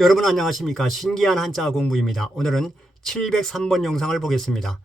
여러분 안녕하십니까 신기한 한자 공부입니다. 오늘은 703번 영상을 보겠습니다.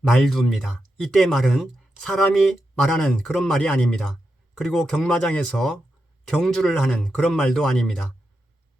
말두입니다. 이때 말은 사람이 말하는 그런 말이 아닙니다. 그리고 경마장에서 경주를 하는 그런 말도 아닙니다.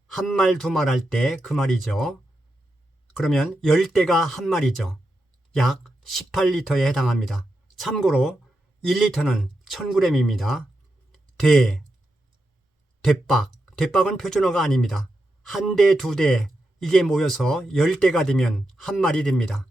한 말 두 말 할 때 그 말이죠. 그러면 열 대가 한 말이죠. 약 18리터에 해당합니다. 참고로 1리터는 1000g입니다. 대, 대박, 대박은 표준어가 아닙니다. 한 대, 두 대, 이게 모여서 열 대가 되면 한 마리 됩니다.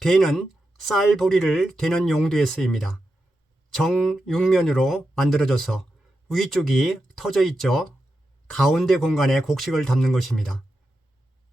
대는 쌀 보리를 대는 용도에 쓰입니다. 정육면으로 만들어져서 위쪽이 터져 있죠. 가운데 공간에 곡식을 담는 것입니다.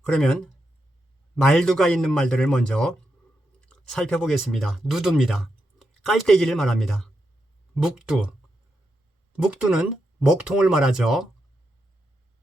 그러면 말두가 있는 말들을 먼저 살펴보겠습니다. 누두입니다. 깔때기를 말합니다. 묵두. 묵두는 목통을 말하죠.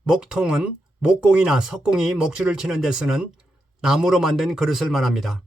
목통은 목공이나 석공이 목줄을 치는 데 쓰는 나무로 만든 그릇을 말합니다.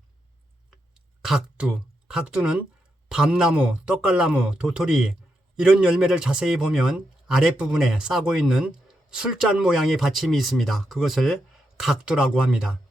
각두. 각두는 밤나무, 떡갈나무, 도토리 이런 열매를 자세히 보면 아랫부분에 싸고 있는 술잔 모양의 받침이 있습니다. 그것을 각두라고 합니다.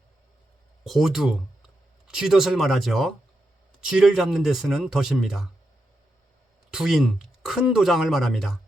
고두. 쥐덫을 말하죠. 쥐를 잡는 데 쓰는 덫입니다. 두인, 큰 도장을 말합니다.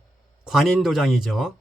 관인 도장이죠.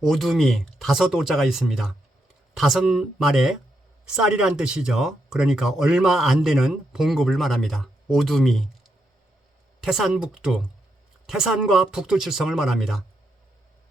오두미, 다섯 오자가 있습니다. 다섯 말에 쌀이란 뜻이죠. 그러니까 얼마 안 되는 봉급을 말합니다. 오두미. 태산북두, 태산과 북두칠성을 말합니다.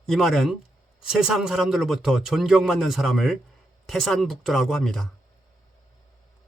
이 말은 세상 사람들로부터 존경받는 사람을 태산북두라고 합니다.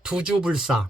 두주불사,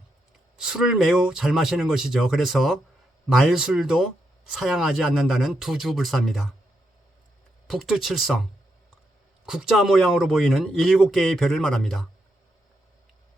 술을 매우 잘 마시는 것이죠. 그래서 말술도 사양하지 않는다는 두주불사입니다. 북두칠성, 국자 모양으로 보이는 일곱 개의 별을 말합니다.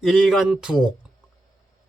일간 두옥,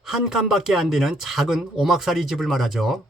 한 칸밖에 안 되는 작은 오막살이 집을 말하죠.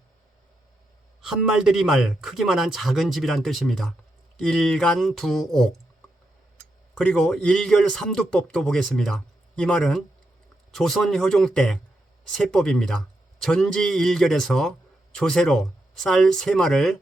한 말들이 말, 크기만한 작은 집이란 뜻입니다. 일간 두옥. 그리고 일결 삼두법도 보겠습니다. 이 말은 조선 효종 때 세법입니다. 전지 일결에서 조세로 쌀 세 마를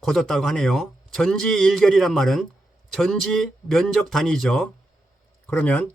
거뒀다고 하네요. 전지 일결이란 말은 전지 면적 단위죠. 그러면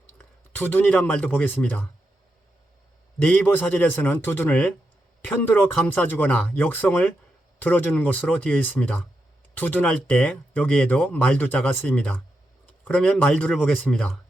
두둔이란 말도 보겠습니다. 네이버 사전에서는 두둔을 편들어 감싸주거나 역성을 들어주는 것으로 되어 있습니다. 두둔할 때 여기에도 말두자가 쓰입니다. 그러면 말두를 보겠습니다.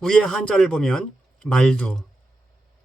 위에 한자를 보면 말두,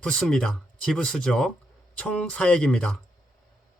붙습니다. 지부수죠. 총 사액입니다.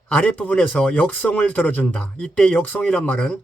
아랫부분에서 역성을 들어준다. 이때 역성이란 말은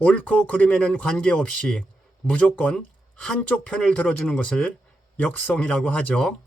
옳고 그름에는 관계없이 무조건 한쪽 편을 들어주는 것을 역성이라고 하죠.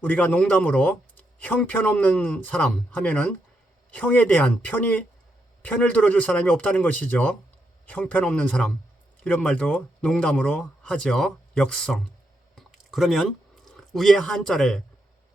우리가 농담으로 형편없는 사람 하면은 형에 대한 편이 편을 들어줄 사람이 없다는 것이죠. 형편없는 사람 이런 말도 농담으로 하죠. 역성. 그러면 위에 한자를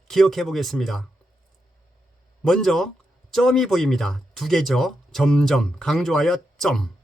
기억해 보겠습니다. 먼저 점이 보입니다. 두 개죠. 점점 강조하여 점.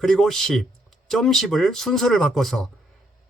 그리고 10. 점 10을 순서를 바꿔서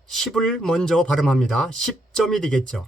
10을 먼저 발음합니다. 10점이 되겠죠.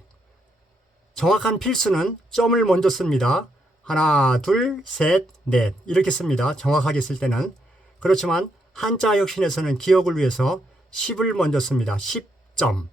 정확한 필수는 점을 먼저 씁니다. 하나, 둘, 셋, 넷 이렇게 씁니다. 정확하게 쓸 때는. 그렇지만 한자 혁신에서는 기억을 위해서 10을 먼저 씁니다. 10점.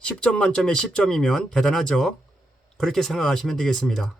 10점 만점에 10점이면 대단하죠. 그렇게 생각하시면 되겠습니다.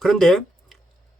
그런데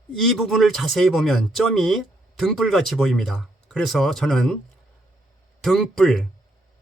이 부분을 자세히 보면 점이 등불같이 보입니다. 그래서 저는 등불,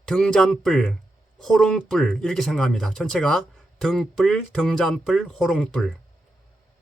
등잔불, 호롱불 이렇게 생각합니다. 전체가 등불, 등잔불, 호롱불.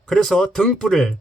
그래서 등불을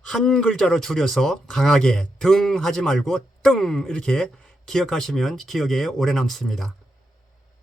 한 글자로 줄여서 강하게 등 하지 말고 등 이렇게 기억하시면 기억에 오래 남습니다.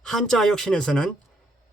한자 혁신에서는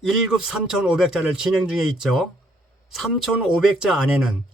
1급 3,500자를 진행 중에 있죠. 3,500자 안에는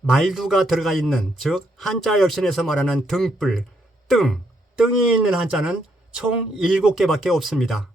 말두가 들어가 있는 즉 한자 혁신에서 말하는 등불, 등, 땡이 있는 한자는 총 7개밖에 없습니다.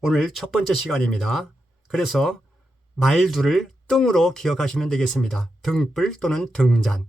오늘 첫 번째 시간입니다. 그래서 말두를 땡으로 기억하시면 되겠습니다. 등불 또는 등잔,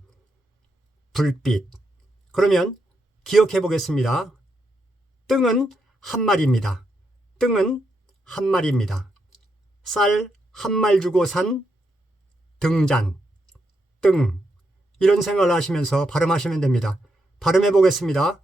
불빛. 그러면 기억해 보겠습니다. 땡은 한 마리입니다. 땡은 한 마리입니다. 쌀 한 말 주고 산 등잔, 등 이런 생각을 하시면서 발음하시면 됩니다. 발음해 보겠습니다.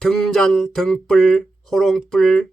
등잔, 등불, 호롱불,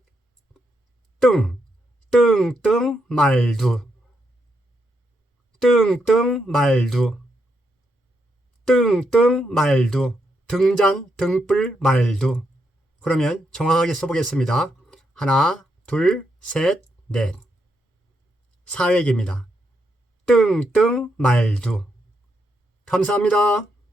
등, 뜬뜬 말두, 뜬뜬 말두, 뜬뜬 말두, 등잔, 등불, 말두. 그러면 정확하게 써보겠습니다. 하나, 둘, 셋, 넷. 사획입니다. 뜬뜬 말두. 감사합니다.